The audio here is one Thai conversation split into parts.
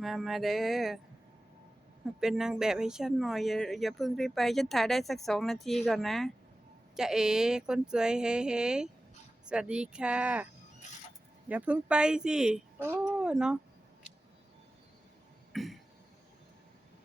มามาเด้อมาเป็นนางแบบให้ฉันหน่อย อย่าอย่าเพิ่งรีบไป ฉันถ่ายได้สักสองนาทีก่อนนะจะเอ๋คนสวยเฮ้เฮ้สวัสดีค่ะ อย่าเพิ่งไปสิ โอ้เนาะ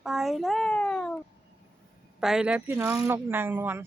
ไปแล้ว ไปแล้วพี่น้องนกนางนวล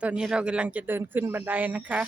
ตอนนี้เรากำลังจะเดินขึ้นบันไดนะคะ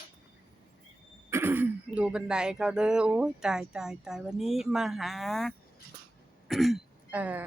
ดูบันไดเขาเด้อโอ้ยตายตายตายวันนี้มาหา เอ่อ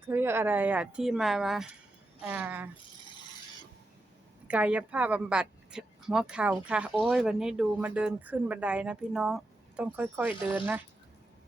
เขาเรียกอะไรอะ ที่มามาอ่ากายภาพบำบัดหัวเข่าค่ะ โอ้ย วันนี้ดูมาเดินขึ้นบันไดนะพี่น้องต้องค่อยๆเดินนะ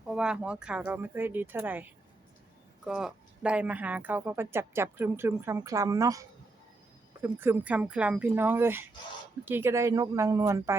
เพราะว่าหัวเข่าเราไม่ค่อยดีเท่าไหร่ ก็ได้มาหาเขาเขาก็จับจับคลึมคลึมคลำคลำเนาะคลึมคลึมคลำคลำพี่น้องเลยเมื่อกี้ก็ได้นกนางนวลไป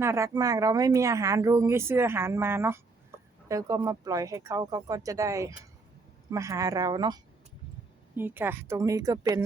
น่ารักมากเราไม่มีอาหารรุงยี่ซื้ออาหารมาเนาะ แล้วก็มาปล่อยให้เขาเขาก็จะได้มาหาเราเนาะนี่ค่ะ ตรงนี้ก็เป็น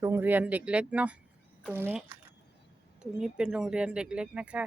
โรงเรียนเด็กเล็กเนาะตรงนี้ ตรงนี้เป็นโรงเรียนเด็กเล็กนะคะ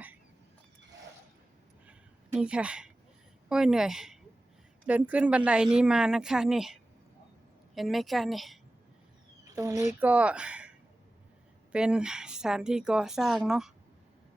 นี่ค่ะ โอ้ยเหนื่อย เดินขึ้นบันไดนี้มานะคะนี่ เห็นไหมคะนี่ ตรงนี้ก็เป็นสถานที่ก่อสร้างเนาะ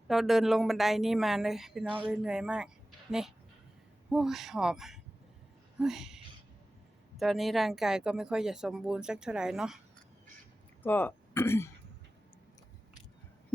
เราเดินลงบันไดนี้มาเลยพี่น้องเลยเหนื่อยมาก นี่หอบตอนนี้ร่างกายก็ไม่ค่อยจะสมบูรณ์สักเท่าไหร่เนาะก็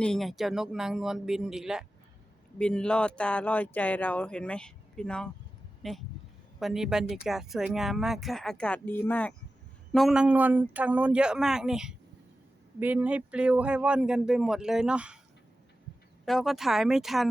นี่ไง เจ้านกนางนวลบินอีกแล้ว บินล่อตาล่อใจเราเห็นไหมพี่น้อง นี่ วันนี้บรรยากาศสวยงามมากค่ะ อากาศดีมาก นกนางนวลทางนู้นเยอะมากนี่ บินให้ปลิวให้ว่อนกันไปหมดเลยเนาะเราก็ถ่ายไม่ทัน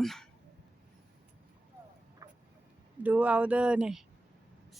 ดูเอาเดอร์นี่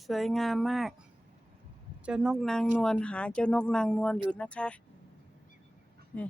สวยงามมาก เจ้านกนางนวลหาเจ้านกนางนวลอยู่นะคะนี่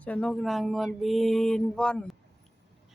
เจ้านกนางนวลบินว่อน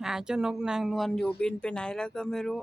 หาเจ้านกนางนวลอยู่บินไปไหนแล้วก็ไม่รู้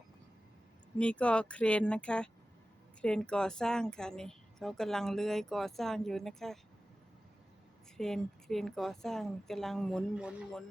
นี่ก็เครนนะคะ เครนก่อสร้างค่ะนี่เขากำลังเลื้อยก่อสร้างอยู่นะคะ เครนเครนก่อสร้างกำลังหมุนหมุนหมุน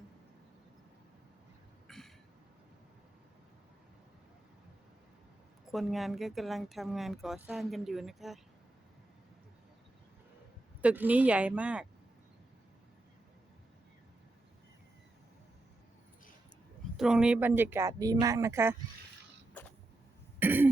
คนงานก็กำลังทำงานก่อสร้างกันอยู่นะคะ ตึกนี้ใหญ่มาก ตรงนี้บรรยากาศดีมากนะคะ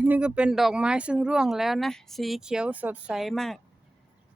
นี่ก็เป็นดอกไม้ซึ่งร่วงแล้วนะ สีเขียวสดใสมาก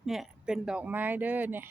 เนี่ยเป็นดอกไม้เด้อเนี่ย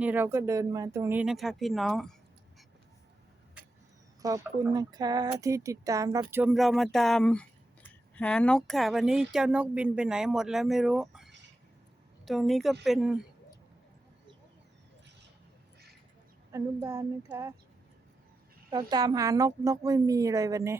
นี่เราก็เดินมาตรงนี้นะคะ พี่น้องขอบคุณนะคะที่ติดตามรับชมเรามาตาม หานกค่ะ วันนี้เจ้านกบินไปไหนหมดแล้วไม่รู้ ตรงนี้ก็เป็น อนุบาลนะคะ เราตามหานกนกไม่มีเลยวันนี้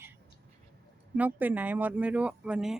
นกไปไหนหมดไม่รู้วันนี้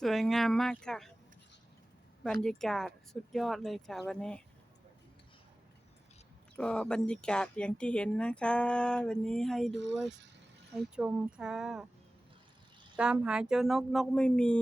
สวยงามมากค่ะ บรรยากาศสุดยอดเลยค่ะวันนี้ ก็บรรยากาศอย่างที่เห็นนะคะ วันนี้ให้ดู ให้ชมค่ะ ตามหาเจ้านกนกไม่มี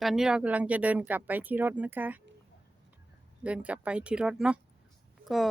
ตอนนี้เรากำลังจะเดินกลับไปที่รถนะคะ เดินกลับไปที่รถเนาะก็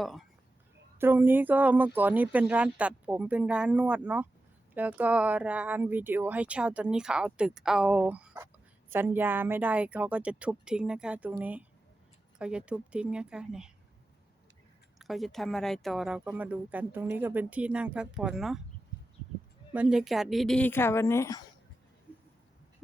ตรงนี้ก็เมื่อก่อนนี้เป็นร้านตัดผมเป็นร้านนวดเนาะแล้วก็ร้านวิดีโอให้เช่าตอนนี้เขาเอาตึกเอาสัญญาไม่ได้เขาก็จะทุบทิ้งนะคะ ตรงนี้ เขาจะทุบทิ้งนะคะเนี่ย เขาจะทำอะไรต่อเราก็มาดูกัน ตรงนี้ก็เป็นที่นั่งพักผ่อนเนาะบรรยากาศดีๆ ค่ะวันนี้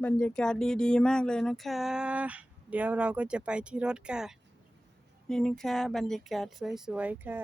บรรยากาศดีๆ มากเลยนะคะ เดี๋ยวเราก็จะไปที่รถค่ะ นี่นะคะบรรยากาศสวยๆค่ะ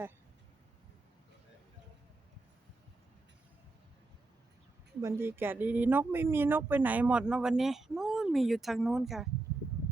บรรยากาศดีๆ นกไม่มีนกไปไหนหมดเนาะวันนี้ นู้นมีอยู่ทางนู้นค่ะ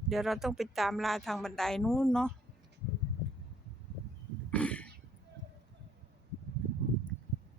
เดี๋ยวเราต้องไปตามลาทางบันไดนู้นเนาะ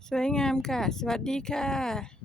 สวยงามค่ะ สวัสดีค่ะ